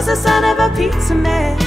was the son of a pizza man.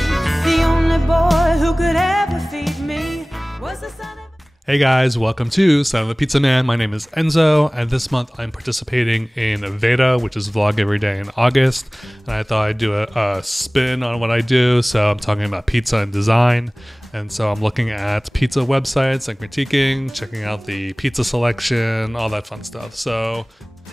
The only boy who could ever feed me was the son of Hey guys, welcome to Son of the Pizza Man. My name is Enzo, and this month I'm participating in Veda, which is Vlog Every Day in August. And I thought I'd do a, a spin on what I do, so I'm talking about pizza and design. And so I'm looking at pizza websites and critiquing, checking out the pizza selection, all that fun stuff. So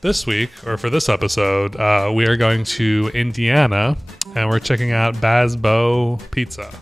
this week, or for this episode, uh, we are going to Indiana and we're checking out Bazbeaux Pizza.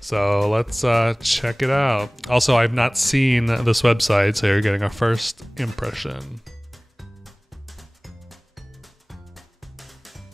So let's uh, check it out. Also, I've not seen this website, so you're getting a first impression.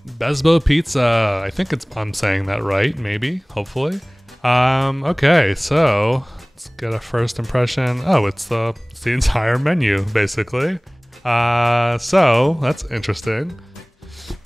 Bazbeaux Pizza. I think it's I'm saying that right, maybe, hopefully. Um, okay, so let's get a first impression. Oh, it's the it's the entire menu, basically. Uh, so that's interesting.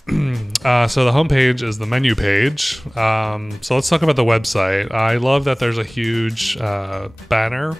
uh, so the homepage is the menu page. Um, so let's talk about the website. I love that there's a huge uh, banner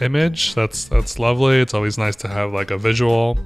image. That's that's lovely. It's always nice to have like a visual.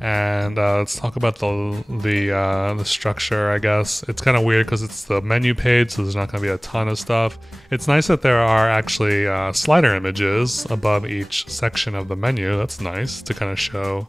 And uh, let's talk about the the uh, the structure. I guess it's kind of weird because it's the menu page, so there's not going to be a ton of stuff. It's nice that there are actually uh, slider images above each section of the menu. That's nice to kind of show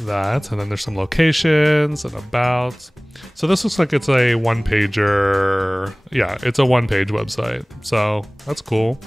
that. And then there's some locations and about. So this looks like it's a one pager. Yeah, it's a one page website. So that's cool.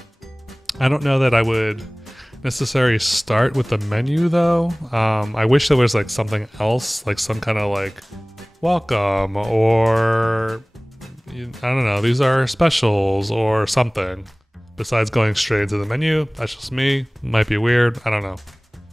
I don't know that I would necessarily start with the menu though. Um, I wish there was like something else, like some kind of like welcome or I don't know, these are specials or something. Besides going straight into the menu, that's just me. Might be weird. I don't know.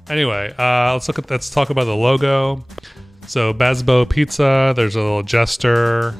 Anyway, uh, let's look at let's talk about the logo. So Bazbeaux Pizza. There's a little jester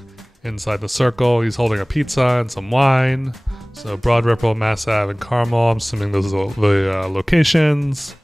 inside the circle. He's holding a pizza and some wine. So Broad Ripple, Mass Ave, and Carmel. I'm assuming those are the uh, locations.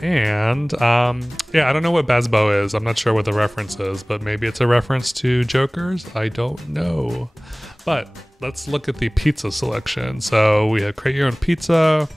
And um, yeah, I don't know what Bazbeaux is. I'm not sure what the reference is, but maybe it's a reference to Jokers. I don't know. But let's look at the pizza selection. So we have create your own pizza,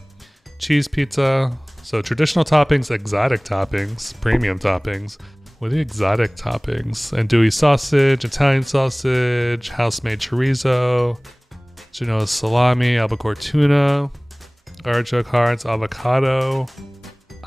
cheese pizza, so traditional toppings, exotic toppings, premium toppings. What exotic toppings? Andouille sausage, Italian sausage, house-made chorizo, Genoa salami, albacore tuna, artichoke hearts, avocado.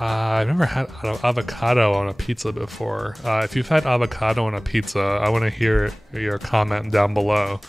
Uh, I've never had avocado on a pizza before. Uh, if you've had avocado on a pizza, I want to hear your comment down below.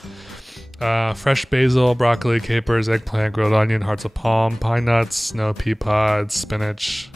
Uh, fresh basil, broccoli, capers, eggplant, grilled onion, hearts of palm, pine nuts, snow pea pods, spinach,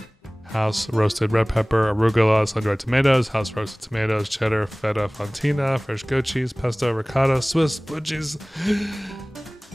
house roasted red pepper, arugula, sun-dried tomatoes, house roasted tomatoes, cheddar, feta, fontina, fresh goat cheese, pesto, ricotta, Swiss blue cheese,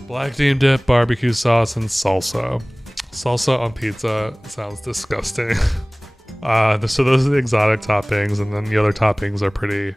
black bean dip, barbecue sauce, and salsa. Salsa on pizza sounds disgusting. uh, so those are the exotic toppings, and then the other toppings are pretty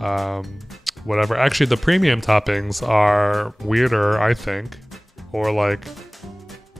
um, whatever. Actually, the premium toppings are weirder, I think, or like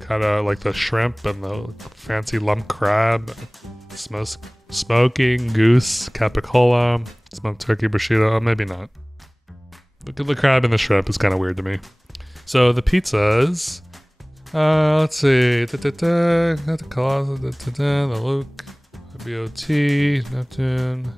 kind of like the shrimp and the fancy lump crab, smoke, smoking goose capicola, smoked turkey prosciutto. Oh, maybe not. Look at the crab and the shrimp is kind of weird to me. So the pizzas. Uh, let's see. Da, da, da, da, da, the Luke, BOT, Neptune.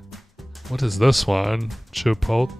What is this one? Chipotle.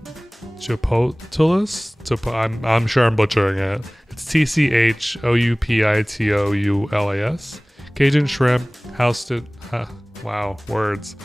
Chipotle. I'm, I'm sure I'm butchering it. It's T C H O U P I T O U L A S. Cajun shrimp, house uh, wow, words.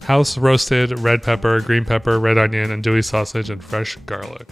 House roasted red pepper, green pepper, red onion, andouille sausage, and fresh garlic.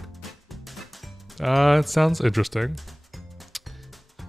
Uh, it sounds interesting.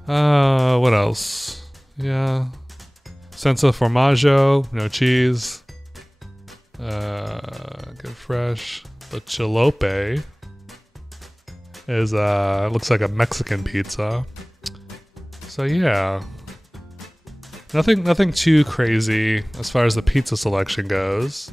Uh, what else? Yeah. Senza formaggio, no cheese. Uh, good fresh. The chilope is uh looks like a Mexican pizza. So yeah. Nothing nothing too crazy as far as the pizza selection goes.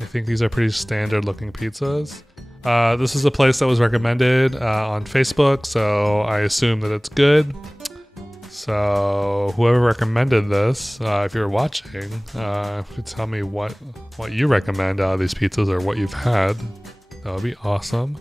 I think these are pretty standard looking pizzas. Uh, this is a place that was recommended uh, on Facebook, so I assume that it's good. So whoever recommended this, uh, if you're watching, uh, if you tell me what what you recommend out of these pizzas or what you've had, that would be awesome.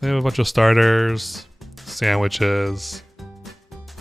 They have a bunch of starters, sandwiches.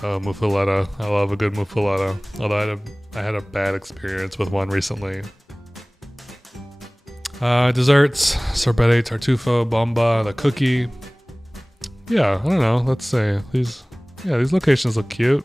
Oh, muffaletta. I love a good muffaletta. Although I had a, I had a bad experience with one recently. Uh, desserts, sorbet, tartufo, bomba, the cookie, yeah, I don't know. Let's see. These, yeah, these locations look cute.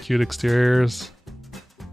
Cute exteriors.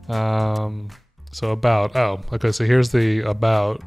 Um, so about. Oh, okay. So here's the about.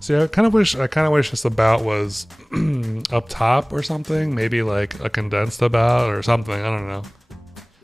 See, I kind of wish. I kind of wish this about was up top or something. Maybe like a condensed about or something. I don't know.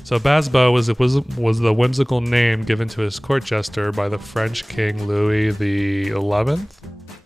So Bazbeaux was was was the whimsical name given to his court jester by the French king Louis the Eleventh.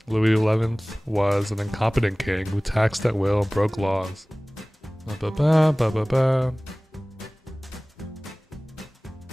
Louis XI was an incompetent king who taxed at will and broke laws. Ba-ba-ba, ba-ba-ba.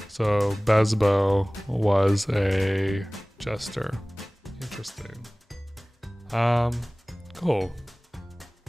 So Bazbeaux was a jester. Interesting. Um, cool.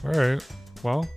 All right. Well,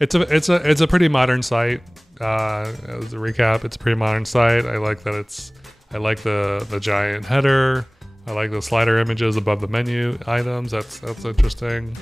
it's a it's a it's a pretty modern site. Uh, as a recap, it's a pretty modern site. I like that it's. I like the the giant header. I like the slider images above the menu items. That's that's interesting.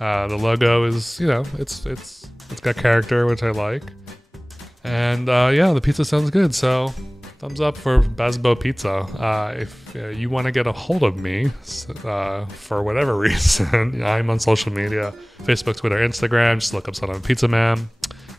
Uh, the logo is you know it's it's it's got character, which I like. And uh, yeah, the pizza sounds good. So thumbs up for Bazbeaux Pizza. Uh, if uh, you want to get a hold of me uh, for whatever reason, I'm on social media Facebook, Twitter, Instagram. Just look up Son of a Pizza Man.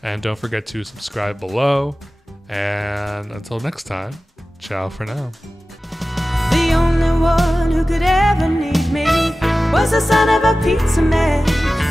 And don't forget to subscribe below. And until next time, ciao for now. The only one who could ever need me was the son of a pizza man.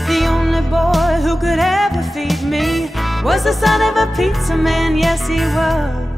The only boy who could ever feed me was the son of a pizza man. Yes, he was.